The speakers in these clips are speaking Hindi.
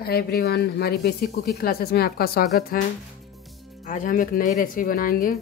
हाय एवरीवन हमारी बेसिक कुकिंग क्लासेस में आपका स्वागत है। आज हम एक नई रेसिपी बनाएँगे,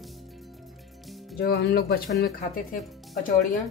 जो हम लोग बचपन में खाते थे कचौड़ियाँ।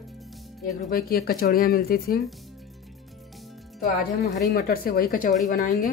एक रुपए की एक कचौड़ियाँ मिलती थी। तो आज हम हरी मटर से वही कचौड़ी बनाएँगे।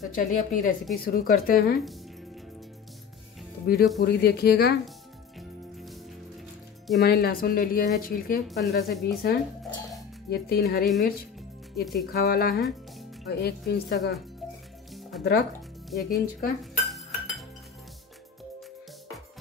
तो चलिए अपनी रेसिपी शुरू करते हैं। तो वीडियो पूरी देखिएगा। ये मैंने लहसुन ले लिया है छील के, पंद्रह से बीस हैं। ये तीन हरी मिर्च, ये तीखा वाला है। और एक पिंच तक अदरक, एक इंच का।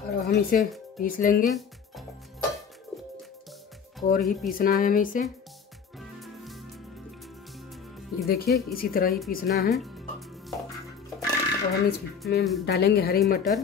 और हम इसे पीस लेंगे। और ही पीसना है हमें इसे। ये देखिए, इसी तरह ही पीसना है। और हम इसमें डालेंगे हरी मटर।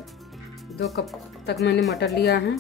दो कप तक मैंने मटर लिया है।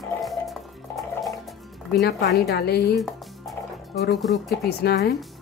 बिना पानी डाले ही और रुक रुक के पीसना है।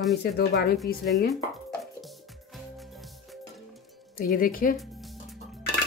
हम इसे दो बार में पीस लेंगे। तो ये देखिए,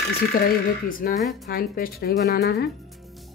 इसी तरह ही हमें पीसना है। फाइन पेस्ट नहीं बनाना है,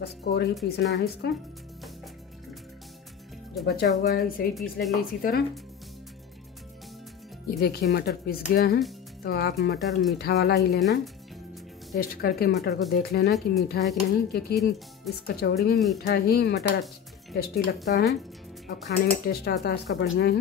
बस कोर ही पीसना है इसको। जो बचा हुआ है इसे भी पीस लेंगे इसी तरह। ये देखिए, मटर पीस गया है। तो आप मटर मीठा वाला ही लेना। टेस्ट करके मटर को देख लेना कि मीठा है कि नहीं, क्योंकि इस कचौड़ी में मीठा ही मटर टेस्टी लगता है। और खाने में टेस्ट आता है, इसका बढ़िया ही।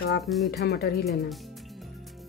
तो आप मीठा मटर ही लेना।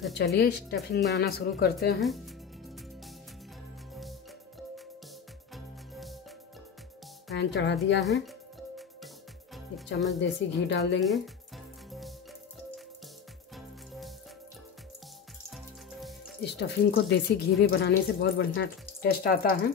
तो चलिए स्टफिंग बनाना शुरू करते हैं। पैन चढ़ा दिया है। एक चम्मच देसी घी डाल देंगे। स्टफिंग को देसी घी में बनाने से बहुत बढ़िया टेस्ट आता है।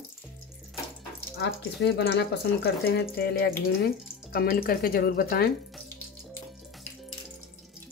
आप किसमें बनाना पसंद करते हैं, तेल या घी में? कमेंट करके ज़रूर बताएँ।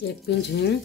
एक पिंच हींग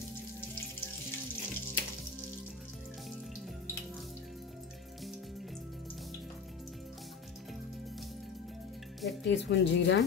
एक टीस्पून जीरा,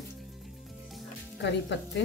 करी पत्ते।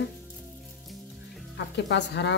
आपके पास हरा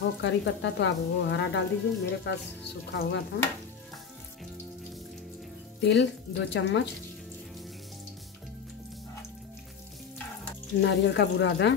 हो करी पत्ता तो आप वो हरा डाल दीजिए। मेरे पास सूखा हुआ था। तिल, दो चम्मच। नारियल का बुरादा।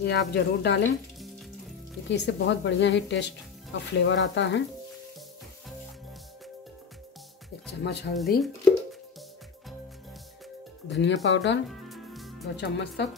ये आप ज़रूर डालें। क्योंकि इससे बहुत बढ़िया ही टेस्ट और फ्लेवर आता है। एक चम्मच हल्दी, धनिया पाउडर, दो चम्मच तक,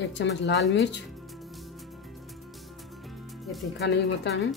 एक चम्मच लाल मिर्च। ये तीखा नहीं होता है।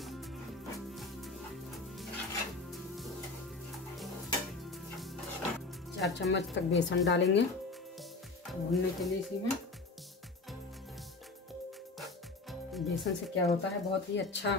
चार चम्मच तक बेसन डालेंगे। भूनने के लिए इसी में। बेसन से क्या होता है? बहुत ही अच्छा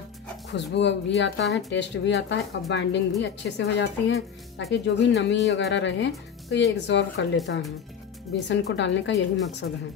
खुशबू भी आता है टेस्ट भी आता है और बाइंडिंग भी अच्छे से हो जाती है। ताकि जो भी नमी वगैरह रहे तो ये एग्जॉर्व कर लेता है। बेसन को डालने का यही मकसद है।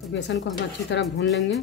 तो बेसन को हम अच्छी तरह भून लेंगे।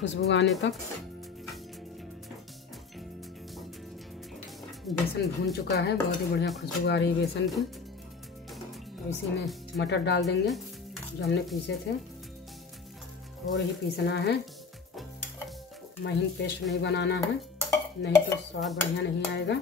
खुशबू आने तक। बेसन भून चुका है, बहुत ही बढ़िया खुशबू आ रही है बेसन की। इसी में मटर डाल देंगे, जो हमने पीसे थे। और ही पीसना है। महीन पेस्ट नहीं बनाना है, नहीं तो स्वाद बढ़िया नहीं आएगा।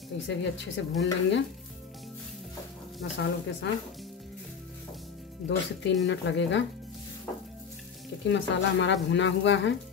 तो इसे भी अच्छे से भून लेंगे मसालों के साथ। दो से तीन मिनट लगेगा, क्योंकि मसाला हमारा भुना हुआ है।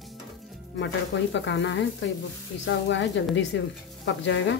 मटर को ही पकाना है। तो ये पिसा हुआ है, जल्दी से पक जाएगा।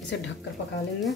इसे ढककर पका लेंगे।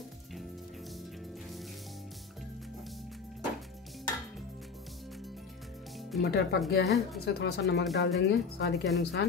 मटर पक गया है इसमें थोड़ा सा नमक डाल देंगे स्वाद के अनुसार।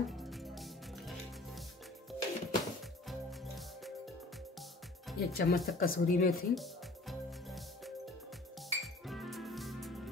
एक चम्मच तक कसूरी में थी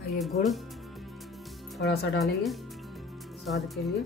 ये गुड़। थोड़ा सा डालेंगे स्वाद के लिए।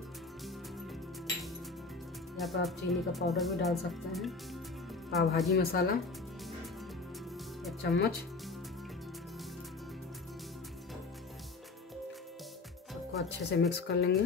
यहाँ पर आप चीनी का पाउडर भी डाल सकते हैं। पाव भाजी मसाला, एक चम्मच। सबको अच्छे से मिक्स कर लेंगे।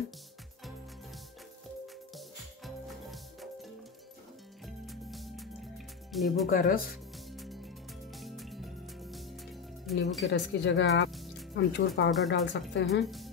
नींबू का रस। नींबू के रस की जगह आप अमचूर पाउडर डाल सकते हैं।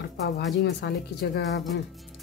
और पाव भाजी मसाले की जगह आप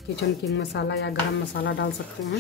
किचन किंग मसाला या गरम मसाला डाल सकते हैं।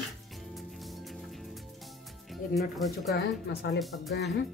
एक मिनट हो चुका है, मसाले पक गए हैं।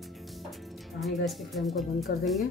हम गैस की फ्लेम को बंद कर देंगे।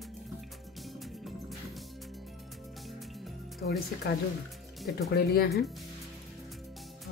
थोड़ी सी काजू के टुकड़े लिए हैं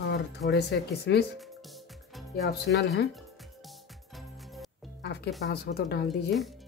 और थोड़े से किशमिश। ये ऑप्शनल हैं। आपके पास हो तो डाल दीजिए।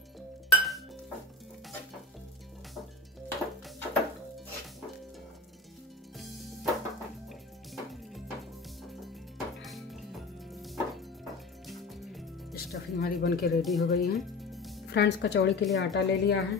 बन के रेडी हो गई हैं। फ्रेंड्स, कचौड़ी के लिए आटा ले लिया है।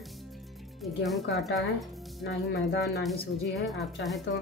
ये गेहूँ का आटा है। ना ही मैदा, ना ही सूजी है। आप चाहें तो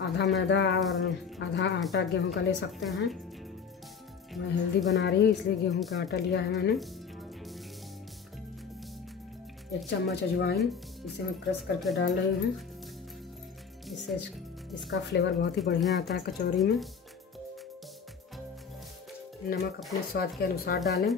आधा मैदा और आधा आटा गेहूँ का ले सकते हैं। मैं हेल्दी बना रही हूँ, इसलिए गेहूँ का आटा लिया है मैंने। एक चम्मच अजवाइन, इसे मैं क्रश करके डाल रही हूँ। इससे इसका फ्लेवर बहुत ही बढ़िया आता है कचौरी में। नमक अपने स्वाद के अनुसार डालें।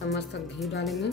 चम्मच तक घी डालेंगे।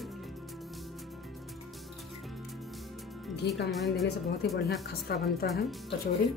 घी का मोहन देने से बहुत ही बढ़िया खस्ता बनता है कचौरी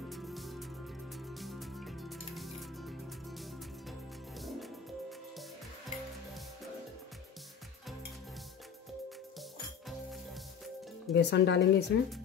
बेसन डालेंगे इसमें।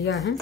लिया है।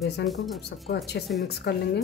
बेसन को अब सबको अच्छे से मिक्स कर लेंगे।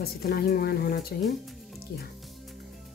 बस इतना ही मोयन होना चाहिए कि हाँ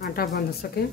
आटा बंध सके।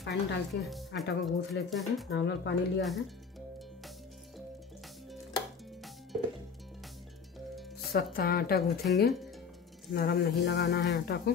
पानी डाल के आटा को गूँथ लेते हैं। नॉर्मल पानी लिया है। सत्ता आटा गूँथेंगे। नरम नहीं लगाना है आटा को।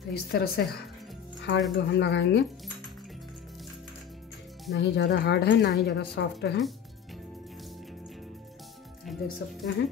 तो इस तरह से हार्ड डो हम लगाएँगे। ना ही ज़्यादा हार्ड है, ना ही ज़्यादा सॉफ्ट है। आप देख सकते हैं।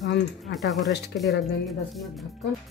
हम आटा को रेस्ट के लिए रख देंगे दस मिनट ढककर।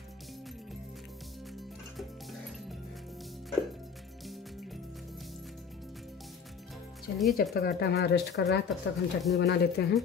चलिए, जब तक आटा हमारा रेस्ट कर रहा है, तब तक हम चटनी बना लेते हैं।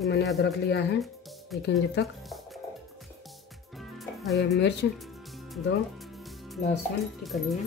ये मैंने अदरक लिया है, एक इंच तक। और ये मिर्च, दो, लहसुन की कलियाँ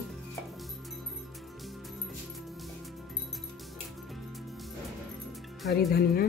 हरी धनिया।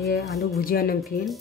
ये आलू भुजिया नमकीन।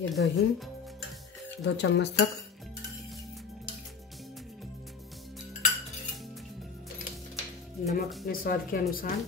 ये दही। दो चम्मच तक। नमक अपने स्वाद के अनुसार।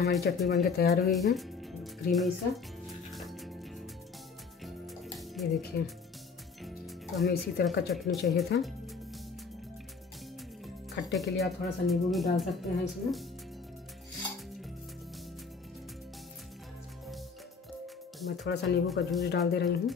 हमारी चटनी बनके तैयार हुई है, क्रीमी सा। ये देखिए तो हमें इसी तरह का चटनी चाहिए था। खट्टे के लिए आप थोड़ा सा नींबू भी डाल सकते हैं इसमें। मैं थोड़ा सा नींबू का जूस डाल दे रही हूँ।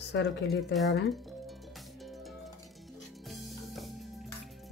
सर्व के लिए तैयार हैं।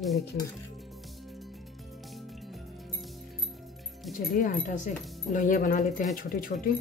ये देखिए। चलिए आटा से लोइयाँ बना लेते हैं छोटी छोटी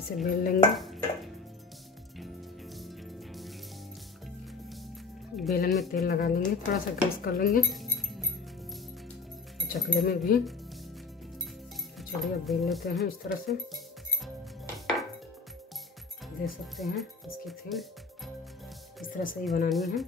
इसे बेल लेंगे। बेलन में तेल लगा लेंगे थोड़ा सा ग्रीस कर लेंगे। चकले में भी। चलिए अब बेल लेते हैं इस तरह से। देख सकते हैं इसकी थीम। इस तरह से ही बनानी है।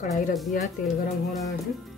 कढ़ाई रख दिया है, तेल गरम हो रहा है।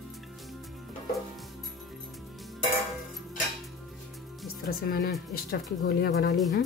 तरह से मैंने स्टफ़ की गोलियाँ बना ली हैं।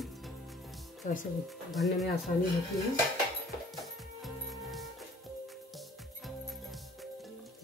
तो ऐसे भरने में आसानी होती है।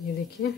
ये देखिए।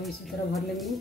भी इसी तरह भर लेंगे।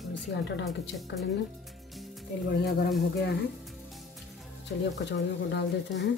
थोड़ी सी आटा डाल के चेक कर लेंगे। तेल बढ़िया गर्म हो गया है। चलिए अब कचौड़ियों को डाल देते हैं।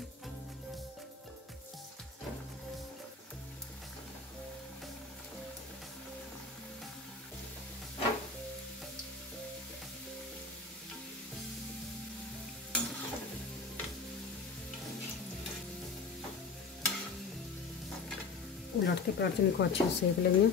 उलटते पलटते इनको अच्छे से सेक लेंगे।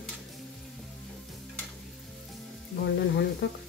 गोल्डन होने तक।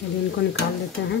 चलिए इनको निकाल देते हैं।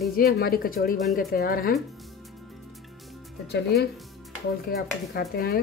लीजिए, हमारी कचौड़ी बन के तैयार हैं। तो चलिए, खोल के आपको दिखाते हैं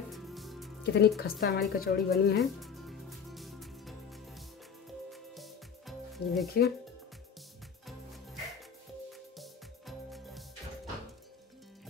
कितनी खस्ता हमारी कचौड़ी बनी है। ये देखिए।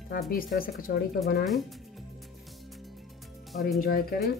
तो आप भी इस तरह से कचौड़ी को बनाएँ और इन्जॉय करें।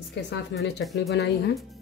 इसके साथ मैंने चटनी बनाई है।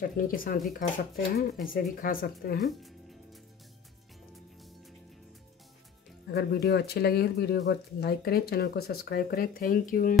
चटनी के साथ भी खा सकते हैं, ऐसे भी खा सकते हैं। अगर वीडियो अच्छी लगी हो तो वीडियो को लाइक करें, चैनल को सब्सक्राइब करें। Thank you.